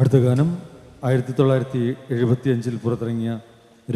അടുത്ത ഗാനം ആയിരത്തി തൊള്ളായിരത്തി എഴുപത്തി അഞ്ചിൽ പുറത്തിറങ്ങിയ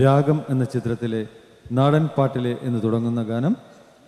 രാഗം എന്ന ചിത്രത്തിലെ നാടൻ പാട്ടിലെ എന്ന് തുടങ്ങുന്ന ഗാനം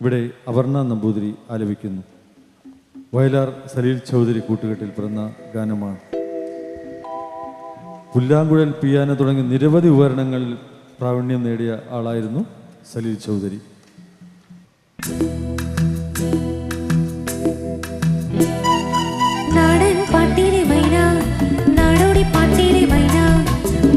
ഇവിടെ അപർണ നമ്പൂതിരി ആലപിക്കുന്നു. വയലാർ സലീൽ ചൗധരി കൂട്ടുകെട്ടിൽ പിറന്ന ഗാനമാണ്. പുല്ലാങ്കുഴൽ പിയാനോ തുടങ്ങി നിരവധി ഉപകരണങ്ങളിൽ പ്രാവീണ്യം നേടിയ ആളായിരുന്നു സലീൽ ചൗധരി.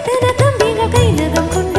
தர தம்பிங்க கை நகம் கொண்டு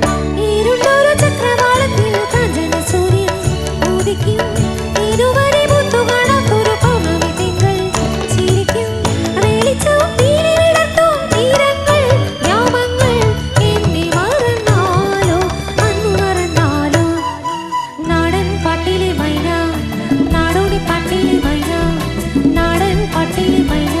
my